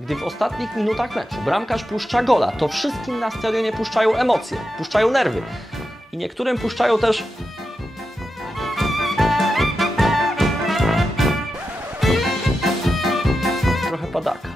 Gdy w ostatnich minutach meczu bramkarz puszcza gola, to wszystkim na stadionie puszczają emocje, puszczają nerwy. I niektórym puszczają też trochę padaka.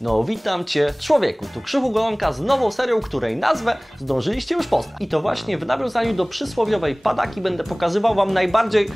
No, witam Cię, człowieku. Tu Krzychu Golonka z nową serią, której nazwę zdążyliście już poznać. I to właśnie w nawiązaniu do przysłowiowej padaki będę pokazywał Wam najbardziej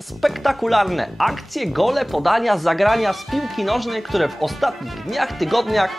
spektakularne akcje, gole, podania, zagrania z piłki nożnej, które w ostatnich dniach, tygodniach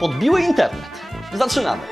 podbiły internet. Zaczynamy.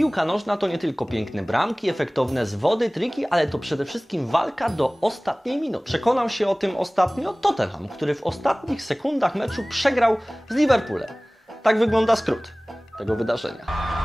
Piłka nożna to nie tylko piękne bramki, efektowne zwody, triki, ale to przede wszystkim walka do ostatniej minuty. Przekonał się o tym ostatnio Tottenham, który w ostatnich sekundach meczu przegrał z Liverpoolem. Tak wygląda skrót tego wydarzenia. Oh!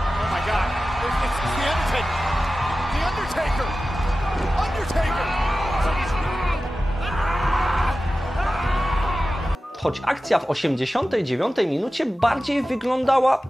Choć akcja w 89 minucie bardziej wyglądała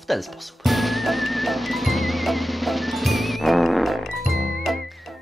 w ten sposób.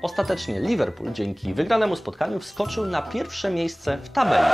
Ostatecznie Liverpool dzięki wygranemu spotkaniu wskoczył na pierwsze miejsce w tabeli.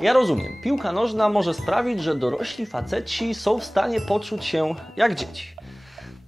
Ja rozumiem, piłka nożna może sprawić, że dorośli faceci są w stanie poczuć się jak dzieci.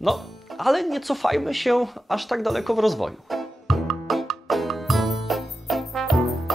No, ale nie cofajmy się aż tak daleko w rozwoju.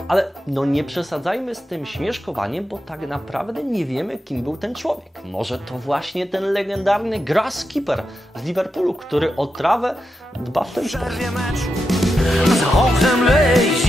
Ale no nie przesadzajmy z tym śmieszkowaniem, bo tak naprawdę nie wiemy, kim był ten człowiek. Może to właśnie ten legendarny grasskeeper z Liverpoolu, który o trawę dba w ten sposób.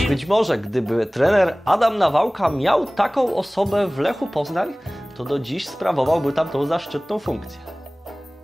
Być może gdyby trener Adam Nawałka miał taką osobę w Lechu Poznań, to do dziś sprawowałby tam tą zaszczytną funkcję.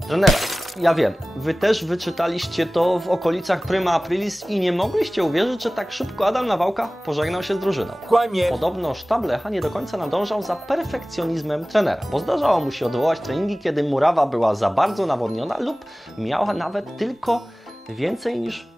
Trenera, ja wiem, wy też wyczytaliście to w okolicach Prima Aprilis i nie mogliście uwierzyć, że tak szybko Adam Nawałka pożegnał się z drużyną. Kłamie! Podobno sztab Lecha nie do końca nadążał za perfekcjonizmem trenera, bo zdarzało mu się odwołać treningi, kiedy murawa była za bardzo nawodniona lub miała nawet tylko więcej niż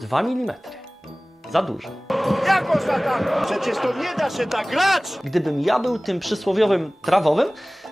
2 mm. Za dużo. Jak można tak? Przecież to nie da się tak grać! Gdybym ja był tym przysłowiowym trawowym,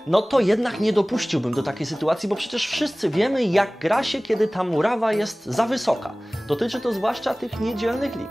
no to jednak nie dopuściłbym do takiej sytuacji, bo przecież wszyscy wiemy, jak gra się, kiedy ta murawa jest za wysoka. Dotyczy to zwłaszcza tych niedzielnych lig.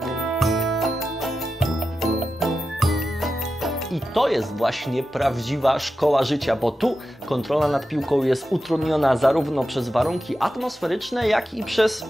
I to jest właśnie prawdziwa szkoła życia, bo tu kontrola nad piłką jest utrudniona zarówno przez warunki atmosferyczne, jak i przez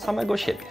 samego siebie.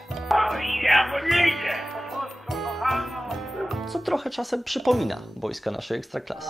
Co trochę czasem przypomina wojska naszej ekstraklasy.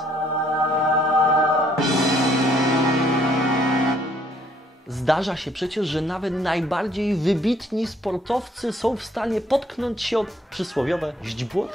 Zdarza się przecież, że nawet najbardziej wybitni sportowcy są w stanie potknąć się o przysłowiowe źdźbło.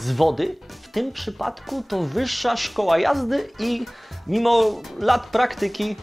Z wody w tym przypadku to wyższa szkoła jazdy i mimo lat praktyki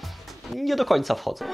nie do końca wchodzą.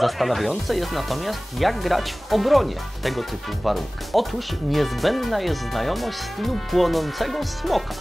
Zastanawiające jest natomiast, jak grać w obronie w tego typu warunkach. Otóż niezbędna jest znajomość stylu płonącego smoka.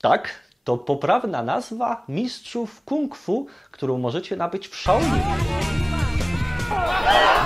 Tak, to poprawna nazwa mistrzów kung fu, którą możecie nabyć w Shaolin.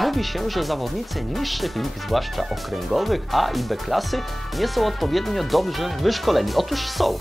Mówi się, że zawodnicy niższych lig, zwłaszcza okręgowych A i B klasy, nie są odpowiednio dobrze wyszkoleni. Otóż są,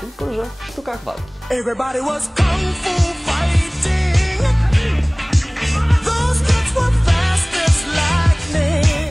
tylko że w sztukach walki.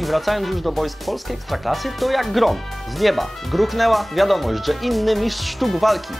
I wracając już do wojsk polskiej ekstraklasy, to jak grom z nieba gruchnęła wiadomość, że inny mistrz sztuk walki,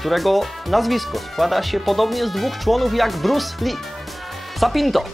którego nazwisko składa się podobnie z dwóch członów jak Bruce Lee, Sapinto,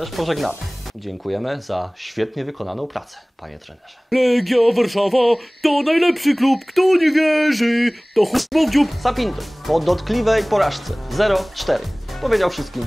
też pożegnamy. Dziękujemy za świetnie wykonaną pracę, panie trenerze. Legia Warszawa to najlepszy klub, kto nie wierzy, to chuj w dziób. Sapinto po dotkliwej porażce 0-4 powiedział wszystkim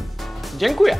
dziękuję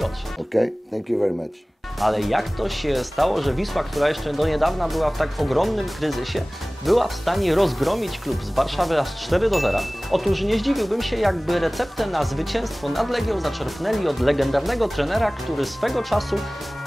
i odszedł. Okay, thank you very much. Ale jak to się stało, że Wisła, która jeszcze do niedawna była w tak ogromnym kryzysie, była w stanie rozgromić klub z Warszawy aż 4 do 0? Otóż nie zdziwiłbym się, jakby receptę na zwycięstwo nad Legią zaczerpnęli od legendarnego trenera, który swego czasu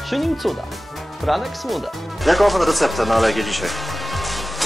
czynił cuda. Franek Smuda. Jaką ma pan receptę na Legię dzisiaj?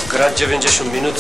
Grać 90 minut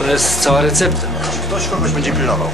to jest cała recepta. Ktoś kogoś będzie pilnował.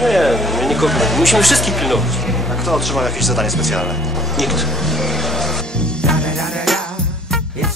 Nie, my nikogo. Musimy wszystkich pilnować. A kto otrzymał jakieś zadanie specjalne? Nikt.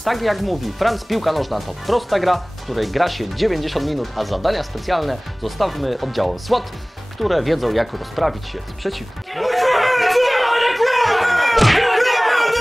tak jak mówi Franz, piłka nożna to prosta gra, w której gra się 90 minut, a zadania specjalne zostawmy oddziałom SWAT, które wiedzą jak rozprawić się z przeciwnikiem.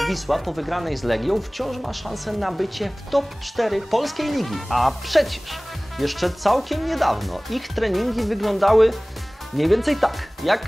Wisła po wygranej z Legią wciąż ma szansę na bycie w top 4 polskiej ligi, a przecież jeszcze całkiem niedawno ich treningi wyglądały mniej więcej tak, jak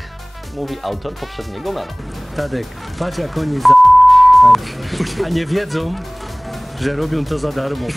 mówi autor poprzedniego mema. Tadek, patrz jak oni za... a nie wiedzą, że robią to za darmo.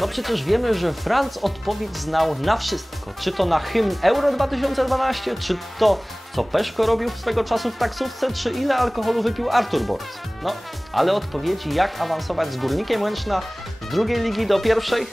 No przecież wiemy, że Franz odpowiedź znał na wszystko. Czy to na hymn Euro 2012, czy to, co Peszko robił swego czasu w taksówce, czy ile alkoholu wypił Artur Borys. No, ale odpowiedzi, jak awansować z Górnikiem Łęczna z drugiej ligi do pierwszej,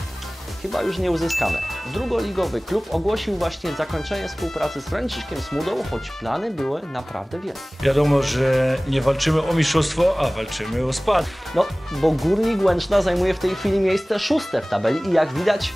chyba już nie uzyskane. Drugoligowy klub ogłosił właśnie zakończenie współpracy z Franciszkiem Smudą, choć plany były naprawdę wielkie. Wiadomo, że nie walczymy o mistrzostwo, a walczymy o spad. No, bo Górnik Łęczna zajmuje w tej chwili miejsce szóste w tabeli i jak widać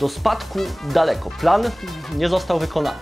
do spadku daleko. Plan nie został wykonany.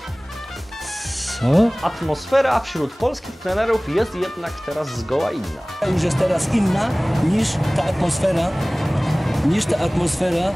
Co? Atmosfera wśród polskich trenerów jest jednak teraz zgoła inna. Już jest teraz inna niż ta atmosfera, niż ta atmosfera e,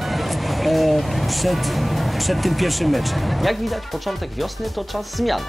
przed, przed tym pierwszym meczem. Jak widać, początek wiosny to czas zmian.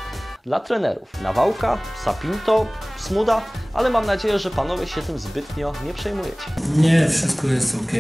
Dla trenerów Nawałka, Sapinto, Smuda, ale mam nadzieję, że panowie się tym zbytnio nie przejmujecie. Nie, wszystko jest ok.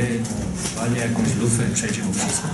Wali jakąś lufę i przejdziemy wszystko.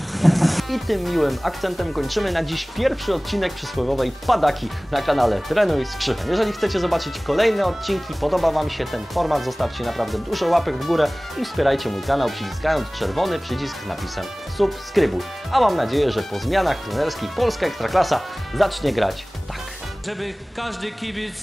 I tym miłym akcentem kończymy na dziś pierwszy odcinek przysłowiowej Padaki na kanale Trenuj z Krzychem. Jeżeli chcecie zobaczyć kolejne odcinki, podoba Wam się ten format, zostawcie naprawdę dużo łapek w górę i wspierajcie mój kanał przyciskając czerwony przycisk z napisem subskrybuj. A mam nadzieję, że po zmianach trenerskich Polska Ekstraklasa zacznie grać tak. żeby każdy kibic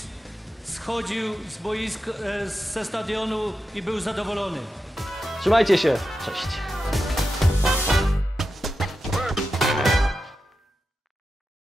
schodził z boisk, e, ze stadionu i był zadowolony. Trzymajcie się, cześć!